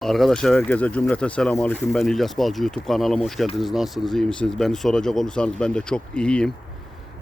Arkadaşlar herkese cümleten selamun aleyküm. Ben İlyas Balcı YouTube kanalıma hoş geldiniz. Nasılsınız, iyi misiniz? Beni soracak olursanız ben de çok iyiyim.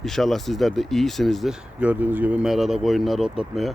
İnşallah sizler de iyisinizdir. Gördüğünüz gibi merada koyunları otlatmaya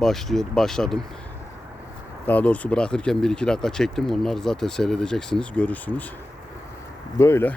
başlıyor, başladım. Daha doğrusu bırakırken 1-2 dakika çektim. Onları zaten seyredeceksiniz, görürsünüz. Böyle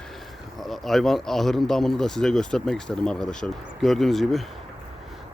hayvan ahırın damını da size göstermek istedim arkadaşlar. Gördüğünüz gibi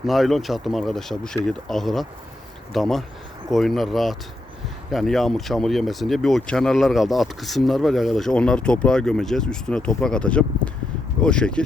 naylon çattım arkadaşlar bu şekilde ahıra, dama. Koyunlar rahat yani yağmur çamur yemesin diye bir o kenarlar kaldı. At kısımlar var ya arkadaşlar. Onları toprağa gömeceğiz. Üstüne toprak atacağım. O şekil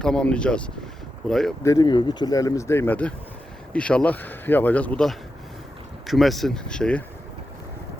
tamamlayacağız burayı. Dediğim gibi bir türlü elimiz değmedi. İnşallah yapacağız. Bu da kümesin şeyi.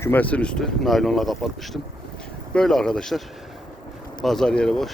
Kümesin üstü. Naylonla kapatmıştım. Böyle arkadaşlar. Pazar yeri boş.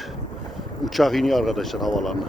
Uçak iniyor arkadaşlar havalarına.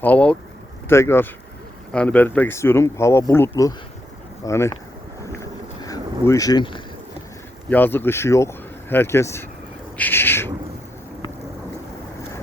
Hava tekrar yani belirtmek istiyorum. Hava bulutlu. Hani bu işin yazı kışı yok. Herkes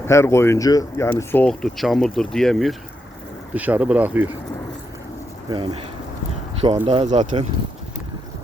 her koyuncu yani soğuktur, çamurdur diyemiyor. Dışarı bırakıyor. Yani şu anda zaten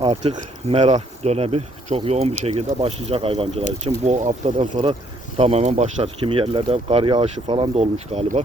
artık mera dönemi çok yoğun bir şekilde başlayacak hayvancılar için. Bu haftadan sonra tamamen başlar. Kimi yerlerde kar yağışı falan da olmuş galiba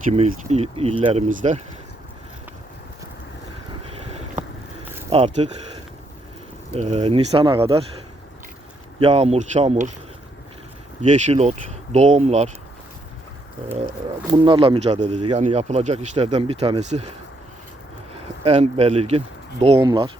kimi il- il- illerimizde artık e, Nisan'a kadar yağmur, çamur, yeşil ot, doğumlar e, bunlarla mücadele edecek. Yani yapılacak işlerden bir tanesi en belirgin doğumlar.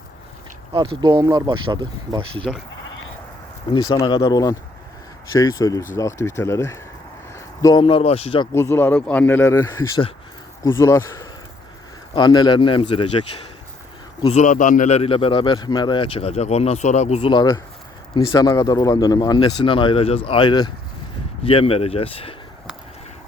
Artık doğumlar başladı, başlayacak. Nisan'a kadar olan şeyi söyleyeyim size aktiviteleri doğumlar başlayacak. Kuzuları, anneleri işte kuzular annelerini emzirecek. Kuzular da anneleriyle beraber meraya çıkacak. Ondan sonra kuzuları Nisan'a kadar olan dönemi annesinden ayıracağız. Ayrı yem vereceğiz.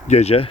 Gece.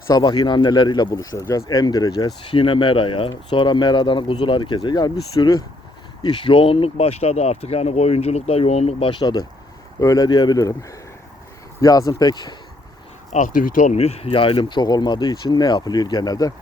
Sabah yine anneleriyle buluşacağız. Emdireceğiz. Yine meraya. Sonra meradan kuzuları keseceğiz. Yani bir sürü iş. Yoğunluk başladı artık. Yani koyunculukta yoğunluk başladı. Öyle diyebilirim. Yazın pek aktivite olmuyor. Yayılım çok olmadığı için ne yapılıyor genelde?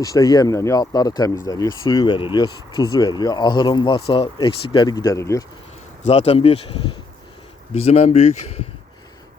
İşte yemleniyor, atları temizleniyor, suyu veriliyor, tuzu veriliyor. Ahırın varsa eksikleri gideriliyor. Zaten bir bizim en büyük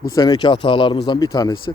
bu seneki hatalarımızdan bir tanesi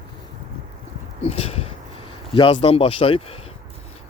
yazdan başlayıp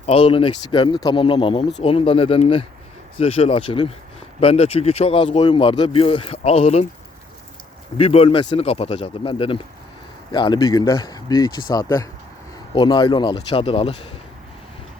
ahırın eksiklerini tamamlamamamız. Onun da nedenini size şöyle açıklayayım. Bende çünkü çok az koyun vardı. Bir ahırın bir bölmesini kapatacaktım. Ben dedim yani bir günde bir iki saatte o naylon alır, çadır alır.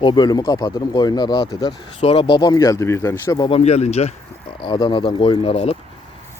O bölümü kapatırım, koyunlar rahat eder. Sonra babam geldi birden işte. Babam gelince Adana'dan koyunları alıp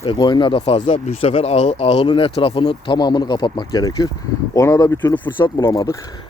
e, koyunlar da fazla. Bu sefer ahı, ahılın her tarafını tamamını kapatmak gerekiyor. Ona da bir türlü fırsat bulamadık.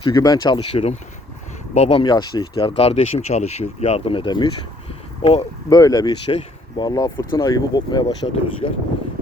Çünkü ben çalışıyorum. Babam yaşlı ihtiyar. Kardeşim çalışıyor, yardım edemiyor. O böyle bir şey. Vallahi fırtına gibi kopmaya başladı rüzgar.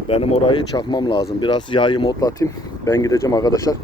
Benim orayı çakmam lazım. Biraz yağımı otlatayım. Ben gideceğim arkadaşlar.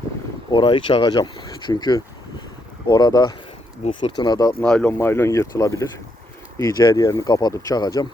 Orayı çakacağım. Çünkü orada bu fırtınada naylon maylon yırtılabilir. İyice her yerini kapatıp çakacağım.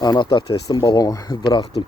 Anahtar teslim babama bıraktım.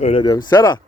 Öyle diyorum. Sera.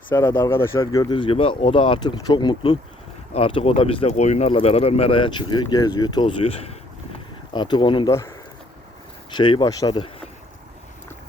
Sera da arkadaşlar gördüğünüz gibi o da artık çok mutlu. Artık o da bizle koyunlarla beraber meraya çıkıyor. Geziyor, tozuyor. Artık onun da şeyi başladı.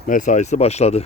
Mesaisi başladı.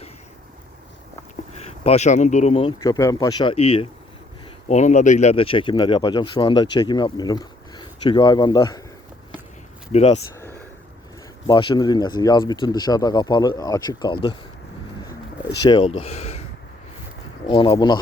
Paşa'nın durumu, köpeğin paşa iyi. Onunla da ileride çekimler yapacağım. Şu anda çekim yapmıyorum. Çünkü hayvan da biraz başını dinlesin. Yaz bütün dışarıda kapalı açık kaldı. Şey oldu. Ona buna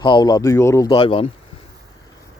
havladı, yoruldu hayvan.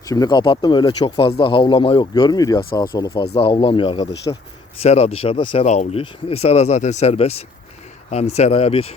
Şimdi kapattım öyle çok fazla havlama yok. Görmüyor ya sağa solu fazla havlamıyor arkadaşlar. Sera dışarıda, Sera avlıyor. E, Sera zaten serbest. Hani Sera'ya bir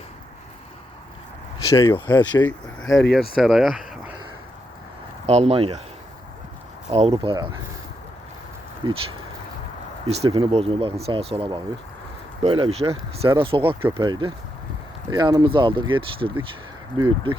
şey yok. Her şey, her yer Sera'ya. Almanya. Avrupa yani. Hiç istifini bozmuyor. Bakın sağa sola bakıyor. Böyle bir şey. Sera sokak köpeğiydi. Yanımıza aldık, yetiştirdik, büyüttük.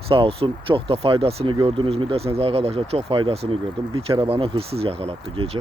Sağ olsun çok da faydasını gördünüz mü derseniz arkadaşlar çok faydasını gördüm. Bir kere bana hırsız yakalattı gece.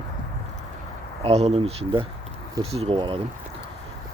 Ahılın içinde hırsız kovaladım.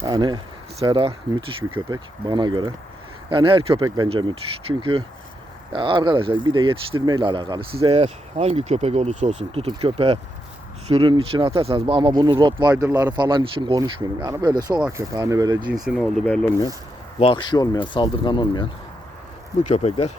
Yani Sera müthiş bir köpek bana göre. Yani her köpek bence müthiş. Çünkü ya arkadaşlar bir de yetiştirmeyle alakalı. Siz eğer hangi köpek olursa olsun tutup köpeğe sürünün içine atarsanız ama bunu Rottweiler'ları falan için konuşmuyorum. Yani böyle sokak köpeği hani böyle cinsi ne oldu belli olmayan, vahşi olmayan, saldırgan olmayan bu köpekler.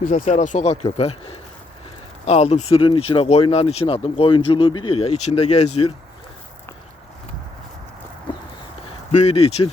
Mesela Sera sokak köpeği. Aldım sürünün içine, koyunların içine attım. Koyunculuğu biliyor ya, içinde geziyor. Büyüdüğü için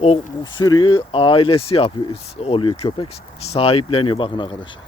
o sürüyü ailesi yapıyor, oluyor köpek. Sahipleniyor bakın arkadaşlar.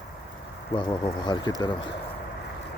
Bak bak bak, hareketlere bak.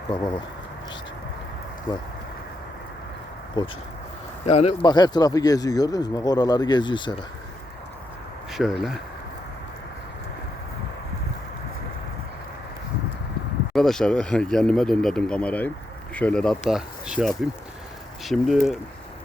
Bak bak bak. İşte. Bak. Koç. Yani bak her tarafı geziyor gördünüz mü? Bak oraları geziyor Sera. Şöyle. Arkadaşlar kendime döndürdüm kamerayı. Şöyle de hatta şey yapayım. Şimdi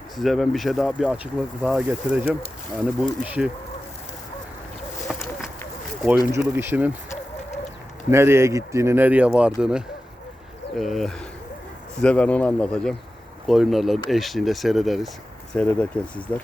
size ben bir şey daha bir açıklık daha getireceğim. Hani bu işi oyunculuk işinin nereye gittiğini, nereye vardığını eee, size ben onu anlatacağım. Oyunlarla eşliğinde seyrederiz. Seyrederken sizler.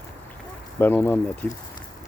Ben onu anlatayım.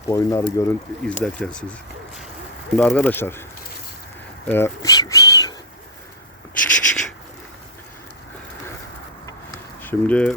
Oyunları görün, izlerken siz. Şimdi arkadaşlar eee, Şimdi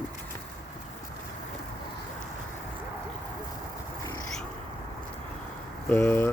Ee,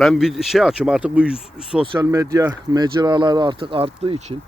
ben bir şey açayım artık bu sosyal medya mecraları artık arttığı için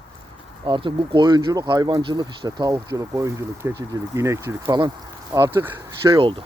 artık bu koyunculuk, hayvancılık işte tavukçuluk, koyunculuk, keçicilik, inekçilik falan artık şey oldu.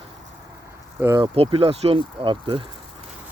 Ee, popülasyon arttı.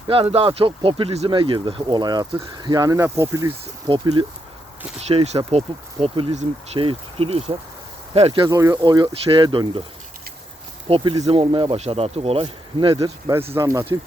Yani daha çok popülizme girdi olay artık. Yani ne popüliz popüli şeyse popu, popülizm şeyi tutuluyorsa herkes o, o şeye döndü. Popülizm olmaya başladı artık olay. Nedir? Ben size anlatayım.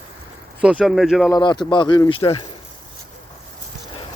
Sosyal mecralara artık bakıyorum işte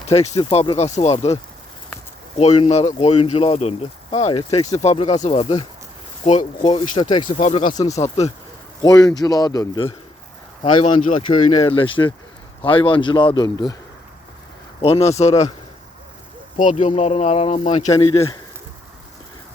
tekstil fabrikası vardı. Koyunlar koyunculuğa döndü. Hayır, tekstil fabrikası vardı. Koy, koy- işte tekstil fabrikasını sattı. Koyunculuğa döndü. Hayvancılığa köyüne yerleşti. Hayvancılığa döndü. Ondan sonra podyumların aranan mankeniydi.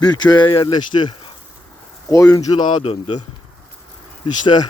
Bir köye yerleşti. Koyunculuğa döndü. İşte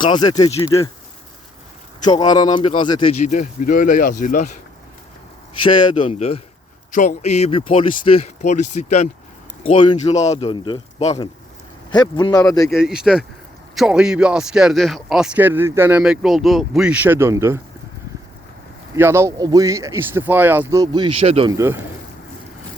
gazeteciydi. Çok aranan bir gazeteciydi. Bir de öyle yazıyorlar. Şeye döndü. Çok iyi bir polisti. Polislikten koyunculuğa döndü. Bakın. Hep bunlara denk işte çok iyi bir askerdi. Askerlikten emekli oldu. Bu işe döndü. Ya da bu istifa yazdı. Bu işe döndü.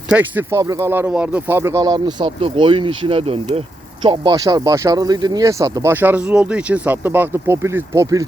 Tekstil fabrikaları vardı. Fabrikalarını sattı. Koyun işine döndü. Çok başar başarılıydı. Niye sattı? Başarısız olduğu için sattı. Baktı popüli popül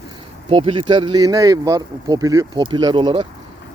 popüliterliği ne var? Popüli, popüler olarak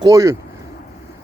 koyun.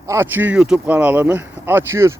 Açıyor YouTube kanalını. Açıyor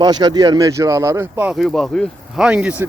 başka diğer mecraları. Bakıyor bakıyor. Hangisi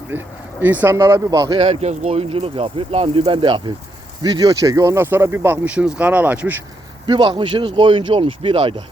insanlara bir bakıyor. Herkes koyunculuk yapıyor. Lan diyor ben de yapayım. Video çekiyor. Ondan sonra bir bakmışsınız kanal açmış. Bir bakmışsınız koyuncu olmuş bir ayda.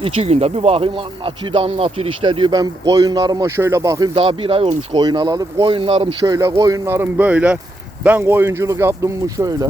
İki günde bir bakayım anlatıyor da anlatıyor işte diyor ben koyunlarıma şöyle bakayım daha bir ay olmuş koyun alalı. Koyunlarım şöyle koyunlarım böyle. Ben koyunculuk yaptım mı şöyle.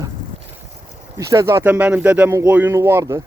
İşte zaten benim dedemin koyunu vardı.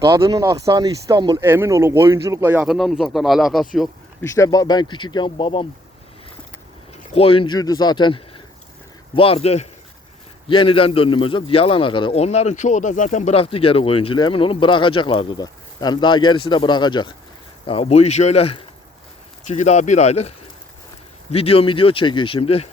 Kadının aksanı İstanbul emin olun koyunculukla yakından uzaktan alakası yok. İşte ben küçükken babam koyuncuydu zaten. Vardı. Yeniden döndüm özüm. Yalan kadar. Onların çoğu da zaten bıraktı geri oyunculuğu. Emin olun bırakacaklardı da. Yani daha gerisi de bırakacak. Ya bu iş öyle. Çünkü daha bir aylık. Video video çekiyor şimdi.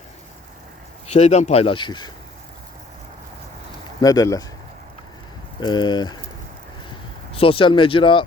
Şeyden paylaşıyor. Ne derler? Ee, sosyal mecra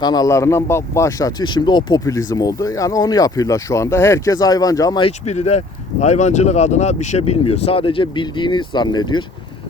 kanallarından ba- başlatıyor. Şimdi o popülizm oldu. Yani onu yapıyorlar şu anda. Herkes hayvancı ama hiçbiri de hayvancılık adına bir şey bilmiyor. Sadece bildiğini zannediyor.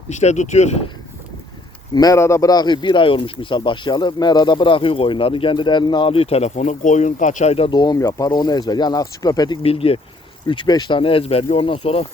İşte tutuyor Mera'da bırakıyor. Bir ay olmuş misal başlayalı. Mera'da bırakıyor koyunlarını. Kendi de eline alıyor telefonu. Koyun kaç ayda doğum yapar onu ezber. Yani ansiklopedik bilgi 3-5 tane ezberliyor. Ondan sonra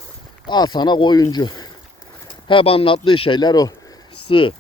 al sana koyuncu. Hep anlattığı şeyler o. Sığ.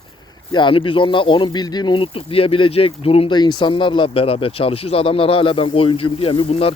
Yani biz onunla, onun bildiğini unuttuk diyebilecek durumda insanlarla beraber çalışıyoruz. Adamlar hala ben koyuncuyum diyemiyor. Bunlar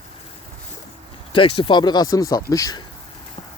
tekstil fabrikasını satmış.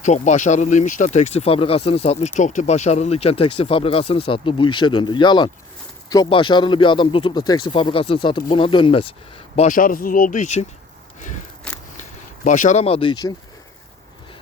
Çok başarılıymış da tekstil fabrikasını satmış. Çok başarılıyken tekstil fabrikasını sattı. Bu işe döndü. Yalan. Çok başarılı bir adam tutup da tekstil fabrikasını satıp buna dönmez. Başarısız olduğu için başaramadığı için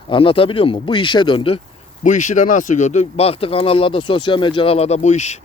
anlatabiliyor muyum? Bu işe döndü. Bu işi de nasıl gördü? Baktı kanallarda, sosyal mecralarda bu iş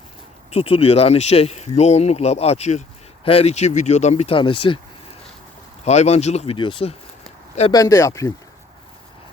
tutuluyor. Hani şey yoğunlukla açıyor. Her iki videodan bir tanesi hayvancılık videosu. E ben de yapayım.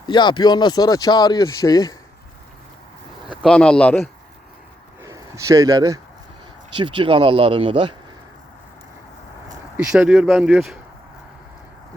Yapıyor ondan sonra çağırıyor şeyi kanalları şeyleri çiftçi kanallarını da işte diyor ben diyor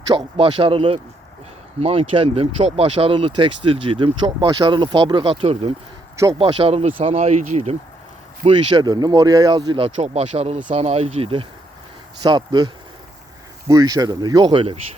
çok başarılı mankendim, çok başarılı tekstilciydim, çok başarılı fabrikatördüm, çok başarılı sanayiciydim. Bu işe döndüm. Oraya yazdılar. Çok başarılı sanayiciydi. Sattı. Bu işe döndü. Yok öyle bir şey.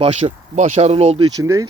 Başı, başarılı olduğu için değil,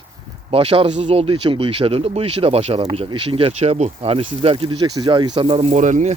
başarısız olduğu için bu işe döndü. Bu işi de başaramayacak. İşin gerçeği bu. Hani siz belki diyeceksiniz ya insanların moralini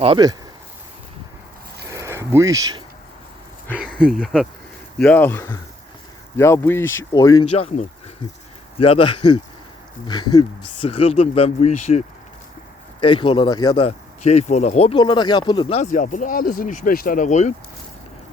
abi bu iş ya ya ya bu iş oyuncak mı? ya da sıkıldım ben bu işi ek olarak ya da keyif olarak, hobi olarak yapılır. Nasıl yapılır? Alırsın 3-5 tane koyun.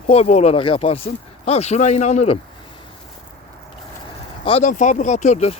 Hobi olarak yaparsın. Ha şuna inanırım. Adam fabrikatördür.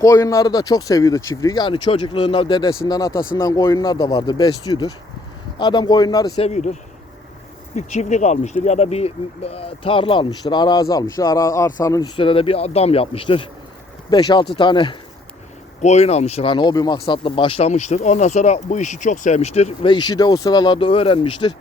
Koyunları da çok seviyordu çiftliği. Yani çocukluğunda dedesinden atasından koyunlar da vardır. Besliyordur. Adam koyunları seviyordur. Bir çiftlik almıştır ya da bir e, tarla almıştır, arazi almıştır. Ara, arsanın üstüne de bir dam yapmıştır. 5-6 tane koyun almıştır. Hani hobi maksatlı başlamıştır. Ondan sonra bu işi çok sevmiştir ve işi de o sıralarda öğrenmiştir.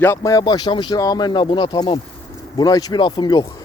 Yapmaya başlamıştır. Amenna buna tamam. Buna hiçbir lafım yok.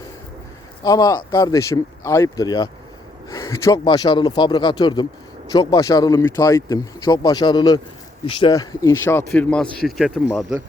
Ama kardeşim ayıptır ya. çok başarılı fabrikatördüm. Çok başarılı müteahhittim. Çok başarılı işte inşaat firması şirketim vardı.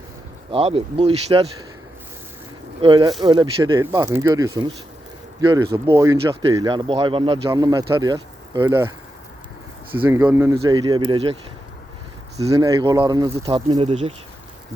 Abi bu işler öyle öyle bir şey değil. Bakın görüyorsunuz. Görüyorsunuz bu oyuncak değil. Yani bu hayvanlar canlı materyal. Öyle sizin gönlünüzü eğleyebilecek, sizin egolarınızı tatmin edecek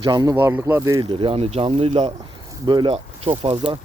canlı varlıklar değildir. Yani canlıyla böyle çok fazla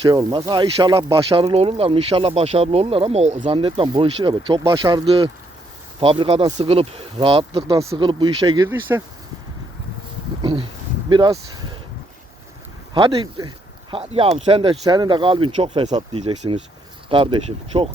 şey olmaz. Ha inşallah başarılı olurlar mı? İnşallah başarılı olurlar ama zannetmem bu işi böyle. Çok başardığı fabrikadan sıkılıp, rahatlıktan sıkılıp bu işe girdiyse biraz hadi ha- ya sen de senin de kalbin çok fesat diyeceksiniz kardeşim. Çok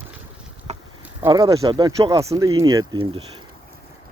Arkadaşlar ben çok aslında iyi niyetliyimdir.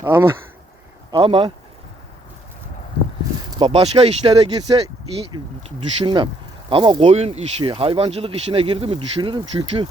Ama ama ba- başka işlere girse iyi- düşünmem. Ama koyun işi, hayvancılık işine girdi mi düşünürüm. Çünkü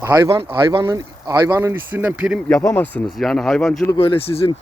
hayvan hayvanın hayvanın üstünden prim yapamazsınız. Yani hayvancılık öyle sizin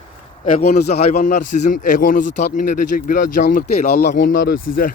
egonuzu hayvanlar sizin egonuzu tatmin edecek biraz canlılık değil. Allah onları size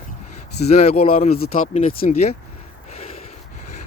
sizin egolarınızı tatmin etsin diye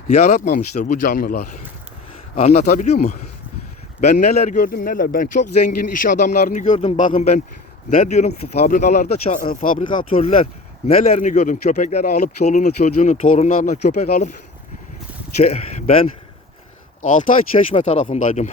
yaratmamıştır bu canlılar. Anlatabiliyor mu? Ben neler gördüm neler. Ben çok zengin iş adamlarını gördüm. Bakın ben ne diyorum fabrikalarda e, fabrikatörler nelerini gördüm. Köpekleri alıp çoluğunu çocuğunu torunlarına köpek alıp ben 6 ay Çeşme tarafındaydım.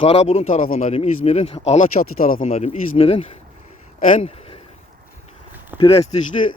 Karaburun tarafındaydım. İzmir'in Alaçatı tarafındaydım. İzmir'in en prestijli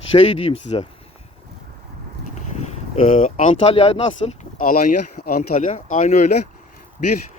şeyi diyeyim size. Ee, Antalya nasıl? Alanya, Antalya. Aynı öyle bir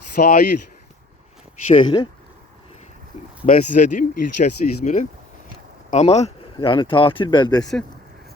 sahil şehri. Ben size diyeyim ilçesi İzmir'in. Ama yani tatil beldesi.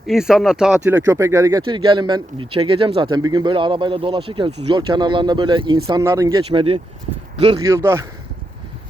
İnsanlar tatile köpekleri getirir. Gelin ben çekeceğim zaten. Bir gün böyle arabayla dolaşırken yol kenarlarında böyle insanların geçmediği 40 yılda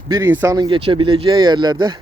bir insanın geçebileceği yerlerde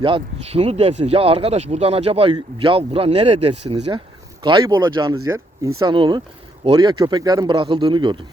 ya şunu dersiniz ya arkadaş buradan acaba ya bura nere dersiniz ya? Kayıp olacağınız yer insanoğlu oraya köpeklerin bırakıldığını gördüm.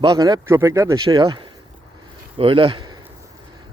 Bakın hep köpekler de şey ya öyle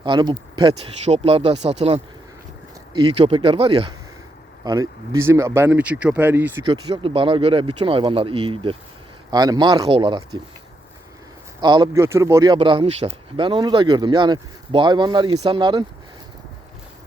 hani bu pet shoplarda satılan iyi köpekler var ya hani bizim benim için köpeğin iyisi kötüsü yoktur. Bana göre bütün hayvanlar iyidir. Hani marka olarak diyeyim. Alıp götürüp oraya bırakmışlar. Ben onu da gördüm. Yani bu hayvanlar insanların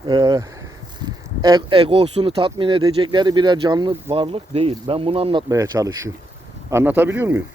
e, e- egosunu tatmin edecekleri birer canlı varlık değil. Ben bunu anlatmaya çalışıyorum. Anlatabiliyor muyum?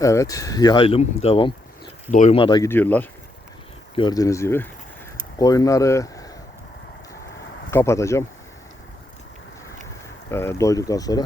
Evet, yaylım devam. Doyuma da gidiyorlar. Gördüğünüz gibi. Koyunları kapatacağım. Ee, doyduktan sonra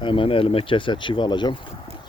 hemen elime keser çivi alacağım.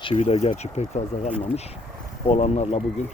Çivi de gerçi pek fazla kalmamış. Olanlarla bugün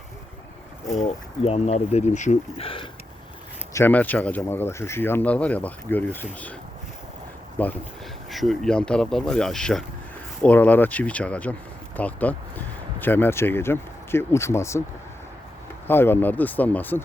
o yanları dediğim şu kemer çakacağım arkadaşlar. Şu yanlar var ya bak görüyorsunuz. Bakın şu yan taraflar var ya aşağı. Oralara çivi çakacağım. Takta. Kemer çekeceğim ki uçmasın. Hayvanlar da ıslanmasın.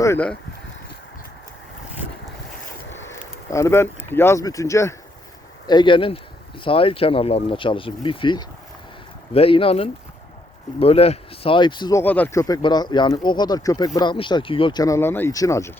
Böyle. Yani ben yaz bitince Ege'nin sahil kenarlarında çalıştım. Bir fil. Ve inanın böyle sahipsiz o kadar köpek bırak yani o kadar köpek bırakmışlar ki yol kenarlarına için acır.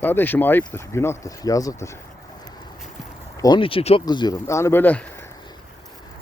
Kardeşim ayıptır, günahtır, yazıktır. Onun için çok kızıyorum. Yani böyle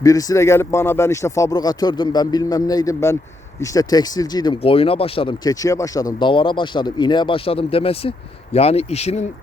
birisi de gelip bana ben işte fabrikatördüm, ben bilmem neydim, ben işte tekstilciydim, koyuna başladım, keçiye başladım, davara başladım, ineğe başladım demesi yani işinin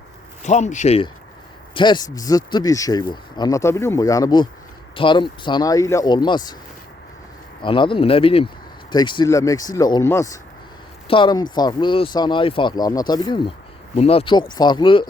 tam şeyi, ters zıttı bir şey bu. Anlatabiliyor muyum? Yani bu tarım sanayiyle olmaz. Anladın mı? Ne bileyim tekstille meksille olmaz. Tarım farklı, sanayi farklı. Anlatabiliyor muyum? Bunlar çok farklı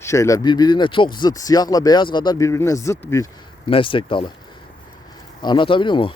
şeyler. Birbirine çok zıt. Siyahla beyaz kadar birbirine zıt bir meslek dalı. Anlatabiliyor muyum?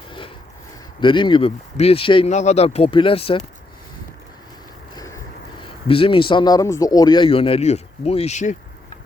Dediğim gibi bir şey ne kadar popülerse bizim insanlarımız da oraya yöneliyor. Bu işi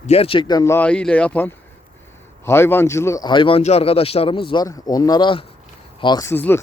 gerçekten layığıyla yapan hayvancılık hayvancı arkadaşlarımız var. Onlara haksızlık.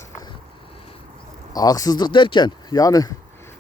Haksızlık derken yani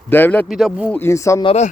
devlet bir de bu insanlara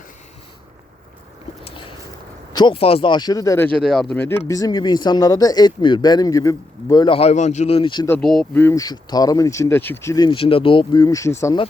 çok fazla aşırı derecede yardım ediyor. Bizim gibi insanlara da etmiyor. Benim gibi böyle hayvancılığın içinde doğup büyümüş, tarımın içinde, çiftçiliğin içinde doğup büyümüş insanlar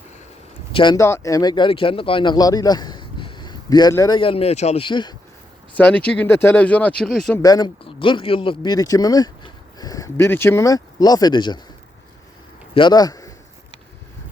kendi emekleri, kendi kaynaklarıyla bir yerlere gelmeye çalışıyor. Sen iki günde televizyona çıkıyorsun. Benim 40 yıllık birikimimi birikimime laf edeceksin. Ya da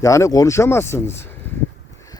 yani konuşamazsınız.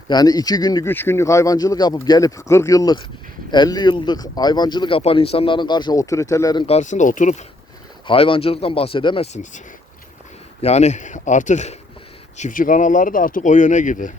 Yani iki günlük, üç günlük hayvancılık yapıp gelip 40 yıllık, 50 yıllık hayvancılık yapan insanların karşı, otoritelerin karşısında oturup hayvancılıktan bahsedemezsiniz. Yani artık çiftçi kanalları da artık o yöne girdi.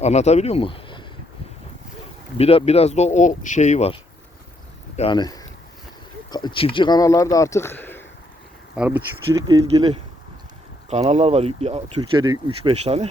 Anlatabiliyor muyum? Biraz, biraz da o şeyi var. Yani çiftçi kanalları da artık yani bu çiftçilikle ilgili kanallar var. Türkiye'de 3-5 tane.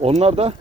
Onlar da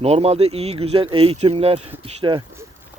normalde iyi güzel eğitimler işte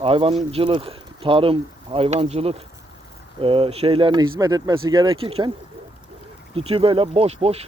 hayvancılık, tarım, hayvancılık e, şeylerine hizmet etmesi gerekirken tutuyor böyle boş boş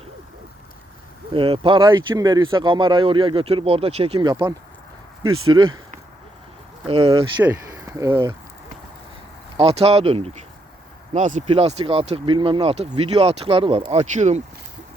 e, parayı kim veriyorsa kamerayı oraya götürüp orada çekim yapan bir sürü e, şey e, atağa döndük. Nasıl plastik atık bilmem ne atık video atıkları var. Açıyorum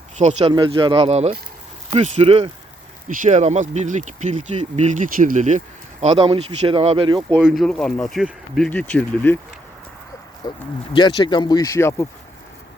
sosyal mecraları bir sürü işe yaramaz birlik bilgi, bilgi kirliliği. Adamın hiçbir şeyden haberi yok. Oyunculuk anlatıyor. Bilgi kirliliği. Gerçekten bu işi yapıp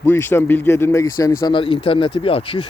bu işten bilgi edinmek isteyen insanlar interneti bir açıyor.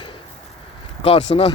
Karşısına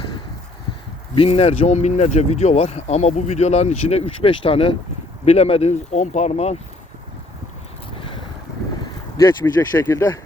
binlerce, on binlerce video var. Ama bu videoların içinde 3-5 tane bilemediğiniz 10 parmağın geçmeyecek şekilde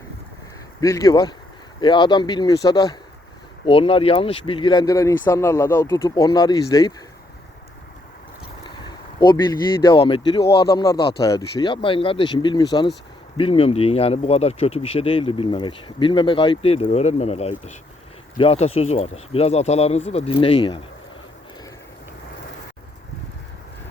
bilgi var. E adam bilmiyorsa da onlar yanlış bilgilendiren insanlarla da tutup onları izleyip o bilgiyi devam ettiriyor. O adamlar da hataya düşüyor. Yapmayın kardeşim bilmiyorsanız bilmiyorum deyin. Yani bu kadar kötü bir şey değildir bilmemek. Bilmemek ayıp değildir. Öğrenmemek ayıptır. Bir atasözü vardır. Biraz atalarınızı da dinleyin yani.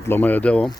Otlamaya devam.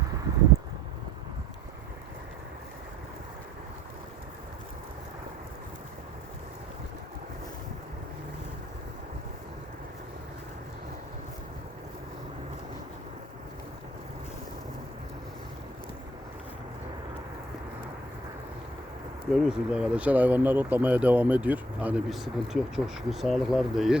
Görüyorsunuz arkadaşlar hayvanlar otlamaya devam ediyor. Hani bir sıkıntı yok çok şükür sağlıkları da iyi.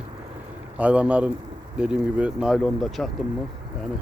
Hayvanların dediğim gibi naylonda çaktım mı yani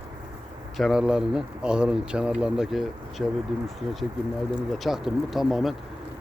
kenarlarını ahırın kenarlarındaki çevirdiğim üstüne çektiğim naylonu da çaktım mı tamamen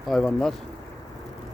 hayvanlar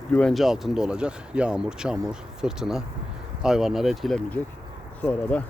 güvence altında olacak. Yağmur, çamur, fırtına hayvanları etkilemeyecek. Sonra da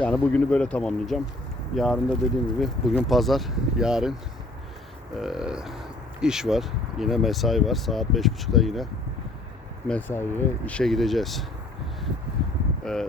yani bugünü böyle tamamlayacağım. Yarın da dediğim gibi bugün pazar, yarın iş var. Yine mesai var. Saat 5.30'da yine mesaiye işe gideceğiz. Ee,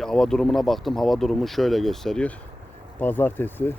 hava durumuna baktım. Hava durumu şöyle gösteriyor. Pazartesi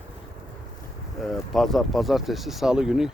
e, pazar pazartesi salı günü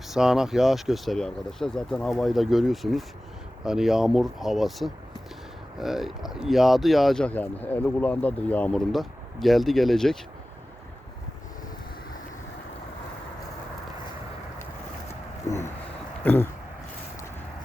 sağanak yağış gösteriyor arkadaşlar. Zaten havayı da görüyorsunuz. Hani yağmur havası. Ee, yağdı yağacak yani. Eli kulağındadır yağmurunda. Geldi gelecek.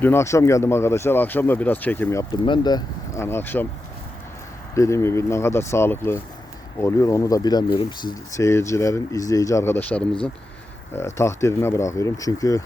Dün akşam geldim arkadaşlar. Akşam da biraz çekim yaptım ben de. Hani akşam dediğim gibi ne kadar sağlıklı oluyor onu da bilemiyorum. Siz seyircilerin, izleyici arkadaşlarımızın e, takdirine bırakıyorum. Çünkü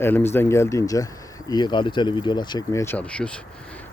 elimizden geldiğince iyi kaliteli videolar çekmeye çalışıyoruz.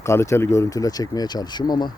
Kaliteli görüntüler çekmeye çalışıyorum ama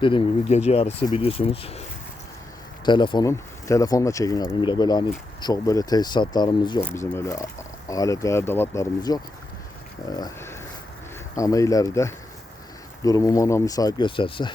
dediğim gibi gece yarısı biliyorsunuz telefonun telefonla çekim yapıyorum. Bir de böyle hani çok böyle tesisatlarımız yok. Bizim öyle alet ve yok. Ee, ama ileride durumum ona müsait gösterse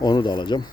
onu da alacağım.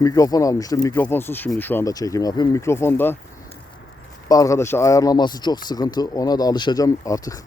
Mikrofon almıştım. Mikrofonsuz şimdi şu anda çekim yapıyorum. Mikrofon da arkadaşlar ayarlaması çok sıkıntı. Ona da alışacağım artık.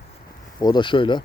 O da şöyle.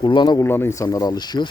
Kullana kullana insanlar alışıyor.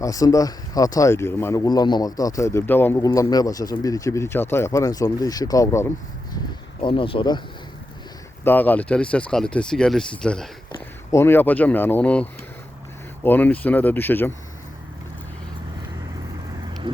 Aslında hata ediyorum. Hani kullanmamakta hata ediyorum. Devamlı kullanmaya başlasam bir iki bir iki hata yapar. En sonunda işi kavrarım. Ondan sonra daha kaliteli ses kalitesi gelir sizlere. Onu yapacağım yani. Onu onun üstüne de düşeceğim.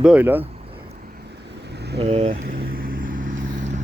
Böyle Ee,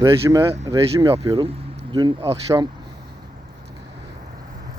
rejime rejim yapıyorum. Dün akşam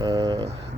ee,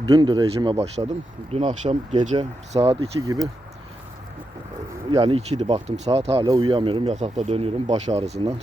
dün de rejime başladım. Dün akşam gece saat 2 gibi yani 2 idi baktım saat hala uyuyamıyorum. Yatakta dönüyorum baş ağrısından.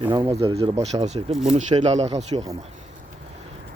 İnanılmaz derecede baş ağrısı çektim. Bunun şeyle alakası yok ama.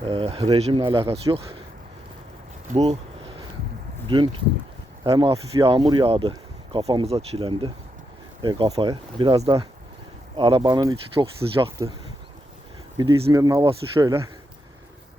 Ee, rejimle alakası yok. Bu dün hem hafif yağmur yağdı. Kafamıza çilendi. E, kafaya. Biraz da arabanın içi çok sıcaktı. Bir de İzmir'in havası şöyle.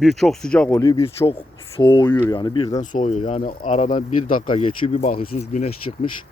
Bir çok sıcak oluyor, bir çok soğuyor yani birden soğuyor. Yani aradan bir dakika geçiyor, bir bakıyorsunuz güneş çıkmış.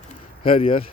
Her yer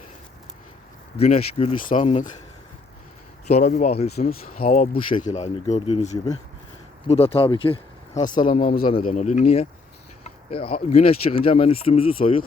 güneş gülistanlık. Sonra bir bakıyorsunuz hava bu şekil aynı gördüğünüz gibi. Bu da tabii ki hastalanmamıza neden oluyor. Niye? E, güneş çıkınca hemen üstümüzü soyuk.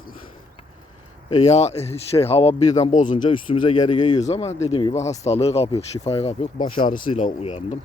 E, ya e, şey hava birden bozunca üstümüze geri geliyoruz ama dediğim gibi hastalığı kapıyor, şifayı kapıyor. Baş ağrısıyla uyandım.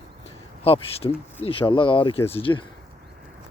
Hap içtim. İnşallah ağrı kesici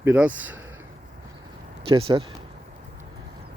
biraz keser.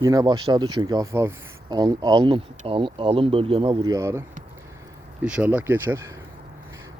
Yine başladı çünkü hafif hafif al- alnım, al- alın bölgeme vuruyor ağrı. İnşallah geçer.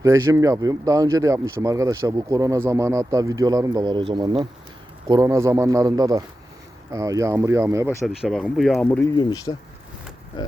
Rejim yapıyorum. Daha önce de yapmıştım arkadaşlar. Bu korona zamanı hatta videolarım da var o zamandan. Korona zamanlarında da yağmur yağmaya başladı işte bakın. Bu yağmuru yiyorum işte. Ee,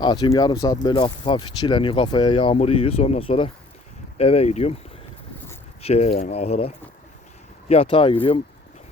atıyorum yarım saat böyle hafif hafif çileniyor kafaya yağmur yiyor. Ondan sonra eve gidiyorum. Şeye yani ahıra. Yatağa giriyorum.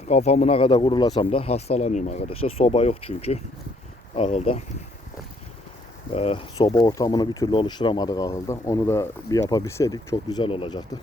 Kafamı ne kadar kurulasam da hastalanıyorum arkadaşlar. Soba yok çünkü ahılda. Ee, soba ortamını bir türlü oluşturamadık ahılda. Onu da bir yapabilseydik çok güzel olacaktı.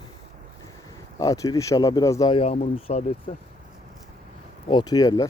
Atıyor inşallah biraz daha yağmur müsaade etse otu yerler.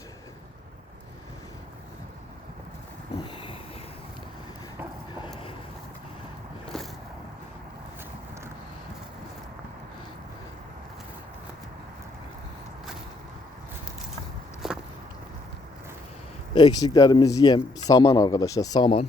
Eksiklerimiz yem, saman arkadaşlar, saman.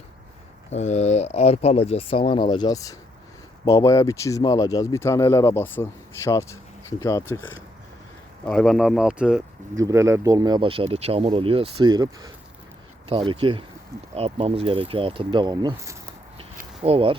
Ee, arpa alacağız, saman alacağız. Babaya bir çizme alacağız. Bir tane el arabası şart. Çünkü artık hayvanların altı gübreler dolmaya başladı. Çamur oluyor. Sıyırıp tabii ki atmamız gerekiyor altın devamlı. O var.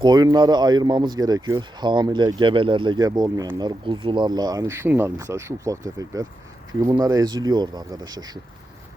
Koyunları ayırmamız gerekiyor. Hamile, gebelerle gebe olmayanlar, kuzularla hani şunlar mesela şu ufak tefekler. Çünkü bunlar eziliyor orada arkadaşlar şu.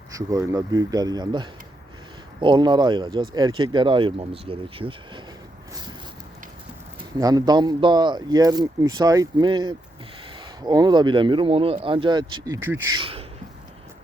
Şu koyunlar büyüklerin yanında. Onları ayıracağız. Erkekleri ayırmamız gerekiyor. Yani damda yer müsait mi? Onu da bilemiyorum. Onu ancak 2-3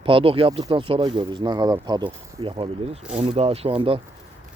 padok yaptıktan sonra görürüz. Ne kadar padok yapabiliriz. Onu daha şu anda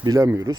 bilemiyoruz.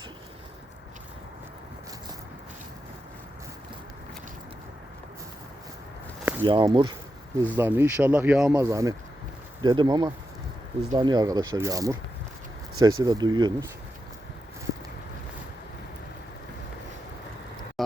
Yağmur hızlanıyor. İnşallah yağmaz hani dedim ama hızlanıyor arkadaşlar yağmur. Sesi de duyuyorsunuz.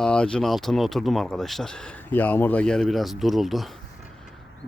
Ağacın altına oturdum arkadaşlar. Yağmur da geri biraz duruldu.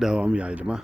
Devam yaylıma.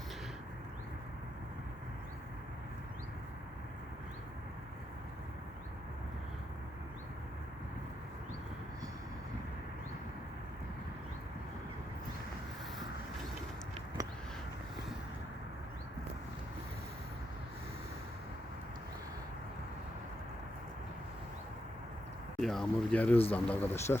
Yağmur geri hızlandı arkadaşlar.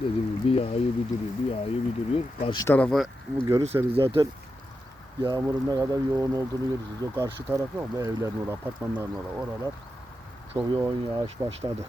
Dediğim gibi bir yağıyor bir duruyor, bir yağıyor bir duruyor. Karşı tarafa görürseniz zaten yağmurun ne kadar yoğun olduğunu görürsünüz. O karşı tarafı ama evlerin orada, apartmanların orada, oralar çok yoğun yağış başladı.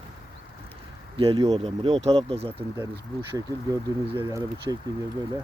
Geliyor oradan buraya. O taraf da zaten deniz. Bu şekil gördüğünüz yer yani bu çektiğim yer böyle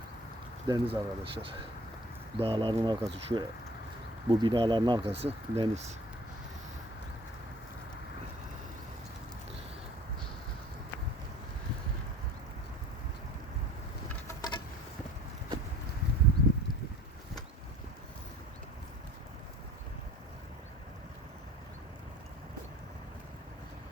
deniz arkadaşlar. Dağların arkası şu bu binaların arkası deniz.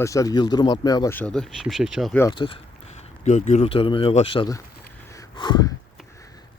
Arkadaşlar yıldırım atmaya başladı. Şimşek çakıyor artık. Gök gürültülemeye başladı.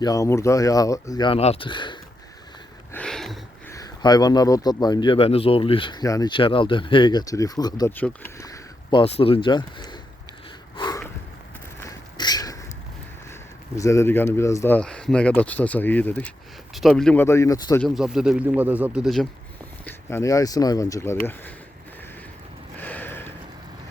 Yağmur da ya, yani artık hayvanları otlatmayayım diye beni zorluyor. Yani içeri al demeye getiriyor bu kadar çok bastırınca. Bize dedik hani biraz daha ne kadar tutarsak iyi dedik. Tutabildiğim kadar yine tutacağım. Zapt edebildiğim kadar zapt edeceğim. Yani yaysın hayvancıklar ya.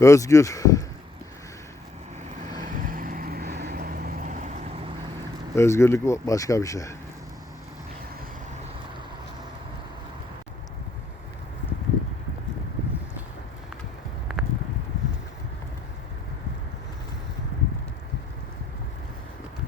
Özgür. Özgürlük başka bir şey.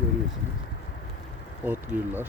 Görüyorsunuz. Otluyorlar.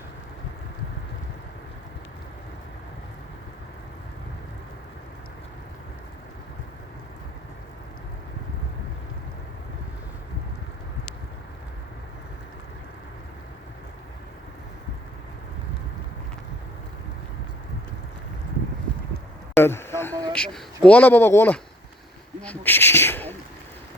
Kovala baba kovala.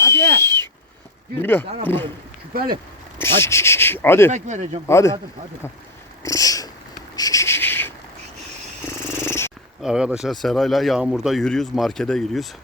Hadi. Yürü. Şüpheli. Hadi. Vereceğim. Hadi. Hadi. Hadi. Arkadaşlar Seray'la Yağmur'da yürüyoruz. Markete yürüyoruz.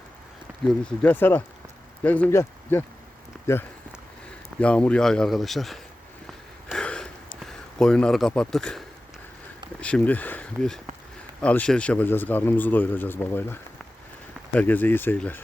Görüyorsun. Gel Sera. Gel kızım gel. Gel. Gel. Yağmur yağıyor arkadaşlar. Koyunları kapattık. Şimdi bir alışveriş yapacağız. Karnımızı doyuracağız babayla. Herkese iyi seyirler.